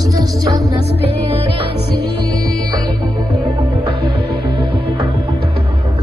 что ждет нас впереди.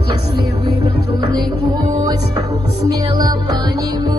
Если выбрал трудный путь, смело по нему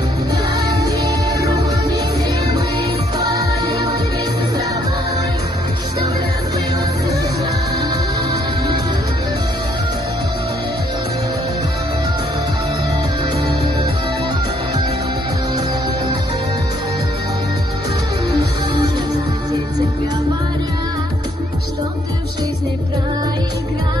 crying, crying.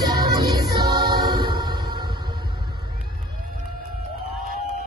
Jason me so.